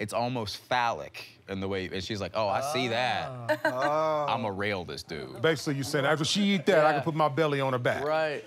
it's almost phallic in the way, and she's like, oh, I see that. Ah. Oh. I'm going to rail this dude. Basically, you said after she eat that, I can put my belly on her back. Right.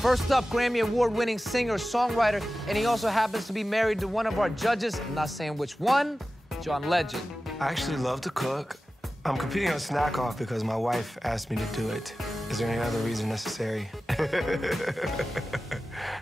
First up, Grammy Award winning singer, songwriter, and he also happens to be married to one of our judges. I'm not saying which one, John Legend. I actually love to cook. I'm competing on Snack Off because my wife asked me to do it. Is there any other reason necessary?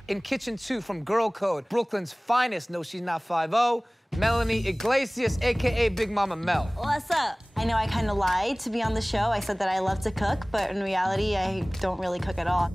In Kitchen 2 from Girl Code, Brooklyn's finest, no, she's not 5 Melanie Iglesias, AKA Big Mama Mel. What's up? I know I kind of lied to be on the show. I said that I love to cook, but in reality, I don't really cook at all.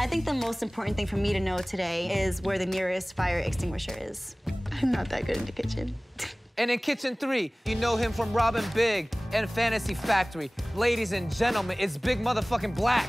I think the most important thing for me to know today is where the nearest fire extinguisher is. I'm not that good in the kitchen. And in Kitchen 3, you know him from Rob and Big and Fantasy Factory. Ladies and gentlemen, it's Big Motherfucking Black.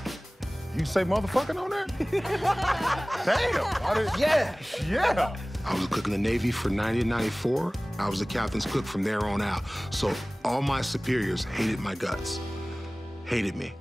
You say motherfucking on there? Damn. I didn't- Yeah. Yeah. I was cooking the Navy for 90 and 94. I was the captain's cook from there on out. So all my superiors hated my guts, hated me.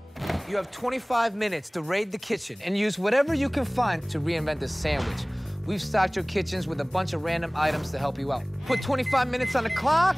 You have 25 minutes to raid the kitchen and use whatever you can find to reinvent this sandwich. We've stocked your kitchens with a bunch of random items to help you out. Put 25 minutes on the clock.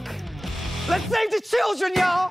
Let's save the children, y'all!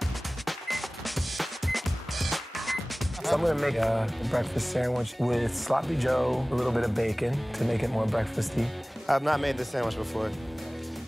So I'm gonna make a breakfast sandwich with sloppy joe, a little bit of bacon to make it more breakfasty. I've not made this sandwich before.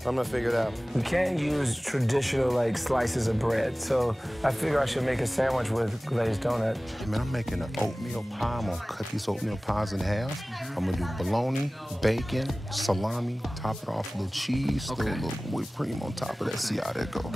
I'm gonna figure it out. We can't use traditional like slices of bread, so I figure I should make a sandwich with glazed donut. Man, I'm making an oatmeal pie. I'm gonna cut these oatmeal pies in half. I'm gonna do bologna, bacon, salami, top it off with a little cheese, throw a little whipped cream on top of that. See how that go.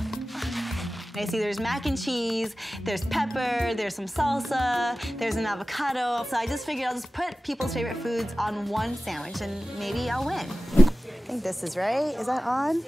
I see there's mac and cheese, there's pepper, there's some salsa, there's an avocado. So I just figured I'll just put people's favorite foods on one sandwich and maybe I'll win. I think this is right. Is that on?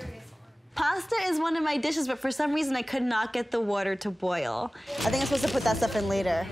Pasta is one of my dishes, but for some reason I could not get the water to boil. I think I'm supposed to put that stuff in later.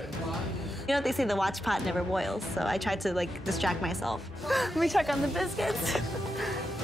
You know, what they say the watch pot never boils, so I tried to like distract myself. Let me check on the biscuits.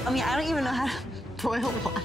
I mean, I don't even know how to boil water.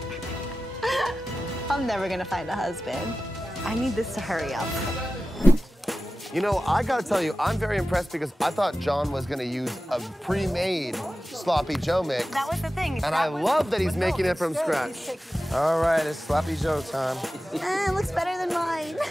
I'm never gonna find a husband. I need this to hurry up. You know, I gotta tell you, I'm very impressed because I thought John was gonna use a pre-made sloppy Joe mix. That was the thing. And I love that he's making it from scratch. All right, it's sloppy Joe time. Eh, it looks better than mine.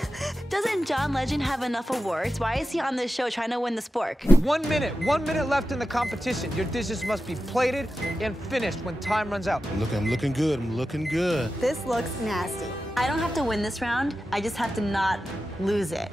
Doesn't John Legend have enough awards? Why is he on this show trying to win the spork? One minute, one minute left in the competition. Your dishes must be plated and finished when time runs out. I'm looking, I'm looking good. I'm looking good. This looks nasty. I don't have to win this round. I just have to not lose it.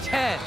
10,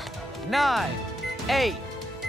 9, 8,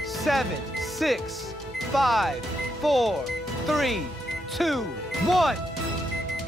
7, 6, 5, 4, 3, 2, 1.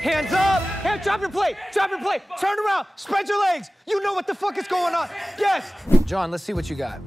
Hands up! Hand, drop your plate! Drop your plate! Turn around! Spread your legs! You know what the fuck is going on! Yes! John, let's see what you got.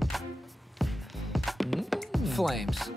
Mm, Flames.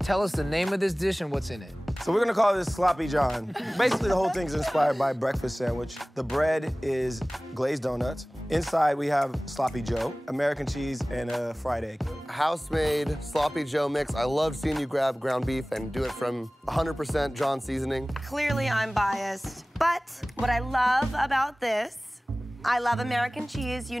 Tell us the name of this dish and what's in it. So we're gonna call this Sloppy John. Basically, the whole thing's inspired by breakfast sandwich. The bread is glazed donuts. Inside, we have Sloppy Joe, American cheese, and a fried egg. House-made sloppy Joe mix. I love seeing you grab ground beef and do it from 100% John seasoning. Clearly, I'm biased. But what I love about this, I love American cheese. You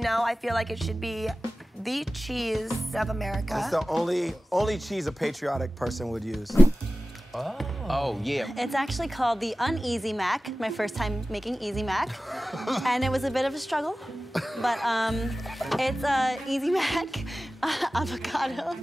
know, I feel like it should be the cheese of America. It's the only only cheese a patriotic person would use. Oh, yeah. It's actually called the Uneasy Mac, my first time making Easy Mac. and it was a bit of a struggle. But um, it's uh, Easy Mac, avocado,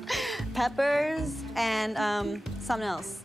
peppers, and um, something else.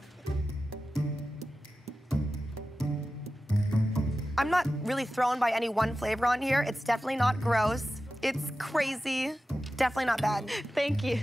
I'm not really thrown by any one flavor on here. It's definitely not gross. It's crazy. Definitely not bad. Thank you.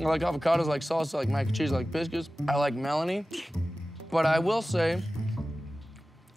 I like avocados, I like salsa, I like mac and cheese, I like biscuits. I like Melanie. But I will say,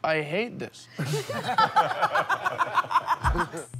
I hate this.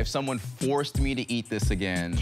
If someone forced me to eat this again,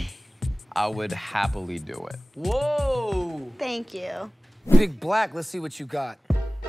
I would happily do it. Whoa! Thank you. Big Black, let's see what you got.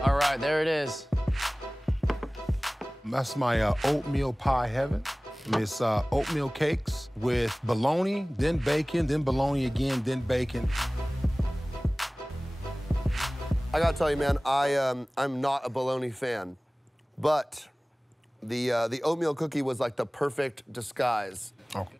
All right, there it is. That's my uh, oatmeal pie heaven. It's uh, oatmeal cakes with bologna, then bacon, then bologna again, then bacon. I gotta tell you, man, I, um, I'm not a bologna fan, but the, uh, the oatmeal cookie was like the perfect disguise. Okay.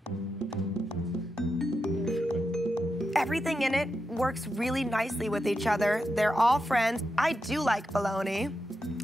everything in it works really nicely with each other. They're all friends. I do like bologna.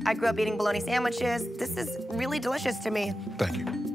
I grew up eating bologna sandwiches. This is really delicious to me. Thank you.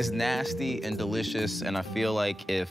It's nasty and delicious, and I feel like if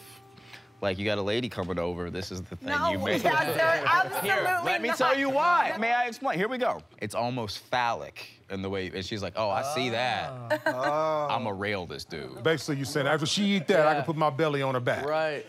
like you got a lady coming over, this is the thing No, you make. yes, sir, absolutely Here, let me not. tell you why. May I explain? Here we go. It's almost phallic in the way, and she's like, "Oh, I see ah. that. Oh. I'm a rail this dude." Basically, you said after she eat that, I can put my belly on her back. Right.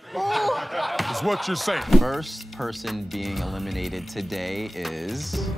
Is what you're saying. First person being eliminated today is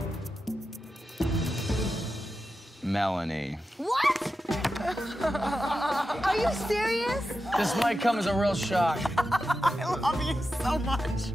Melanie. What? Are you serious? This might come as a real shock. I love you so much.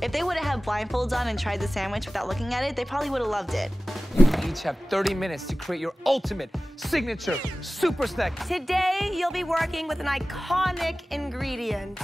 If they would have had blindfolds on and tried the sandwich without looking at it, they probably would have loved it. You each have 30 minutes to create your ultimate signature super snack. Today, you'll be working with an iconic ingredient.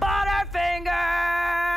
Butterfinger!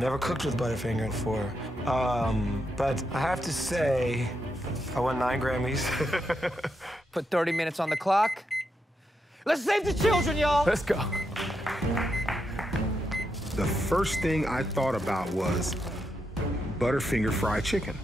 Yes. I've never cooked with Butterfinger before, um, but I have to say, I won nine Grammys. Put 30 minutes on the clock. Let's save the children, y'all. Let's go. The first thing I thought about was Butterfinger fried chicken.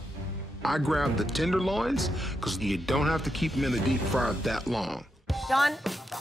I grabbed the tenderloins because you don't have to keep them in the deep fryer that long. John,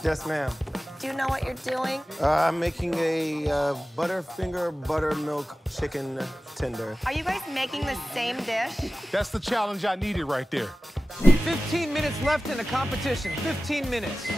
Yes, ma'am. Do you know what you're doing? Uh, I'm making a uh, Butterfinger buttermilk chicken tender. Are you guys making the same dish? That's the challenge I needed right there. 15 minutes left in the competition. 15 minutes.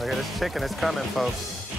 Look at this chicken, it's coming, folks.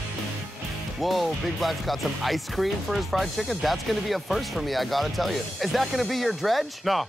Whoa, Big Black's got some ice cream for his fried chicken. That's gonna be a first for me, I gotta tell you. Is that gonna be your dredge? No,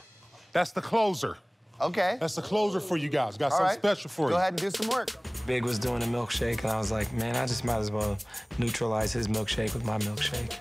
that's the closer. Okay. That's the closer for you guys. Got All something right. special for Go you. Go ahead and do some work. Big was doing a milkshake, and I was like, man, I just might as well neutralize his milkshake with my milkshake.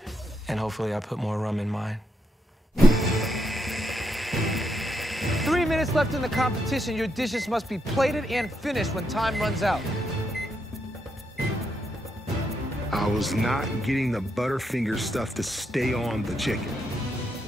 And hopefully I put more rum in mine. Three minutes left in the competition. Your dishes must be plated and finished when time runs out. I was not getting the Butterfinger stuff to stay on the chicken.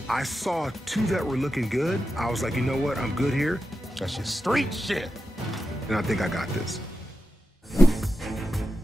I saw two that were looking good. I was like, you know what? I'm good here. That's your street shit. And I think I got this.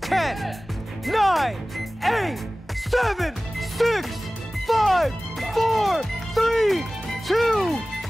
10, 9, 8, 7, 6, 5, 4, 3, 2,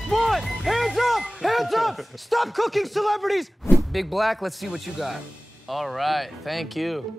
1. Hands up! Hands up! Stop cooking, celebrities! Big Black, let's see what you got. All right, thank you.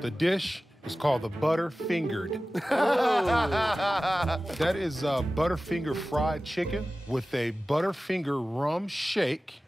The dish is called the butter fingered. that is uh, butterfinger fried chicken with a butterfinger rum shake.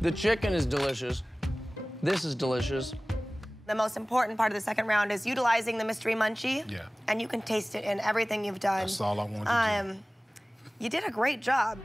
The chicken is delicious. This is delicious. The most important part of the second round is utilizing the mystery munchie. Yeah. And you can taste it in everything you've done. That's all I wanted to do. Um, you did a great job.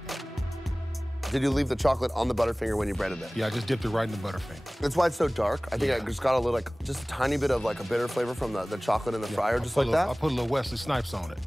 Did you leave the chocolate on the Butterfinger when you breaded it? Yeah, I just dipped it right in the butterfinger. That's why it's so dark. I think I just got a little, like, just a tiny bit of like a bitter flavor from the, the chocolate in the fryer, I just put like a little- that. I put a little Wesley Snipes on it.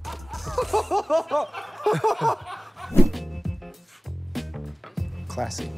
Classy.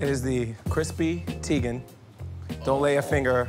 It is the crispy Teigen. Don't lay a finger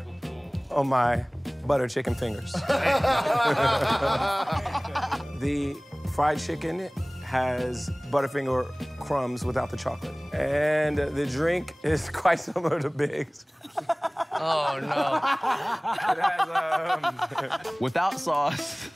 on my butter chicken fingers. the fried chicken has Butterfinger crumbs without the chocolate. And the drink is quite similar to Big's. Oh no. It has, um, Without sauce,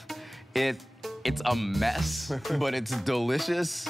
it it's a mess, but it's delicious.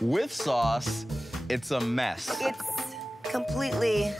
With sauce, it's a mess. It's completely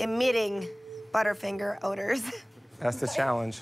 emitting Butterfinger odors. that's the challenge.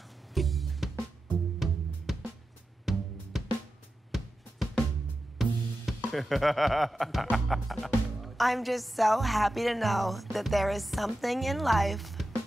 I'm just so happy to know that there is something in life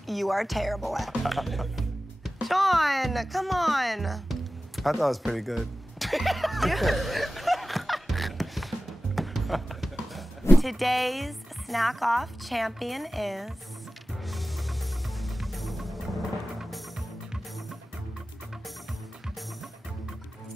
you are terrible at. John, come on. I thought it was pretty good. Today's snack off champion is.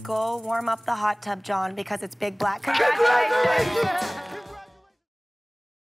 Go warm up the hot tub, John, because it's Big Black. Congratulations!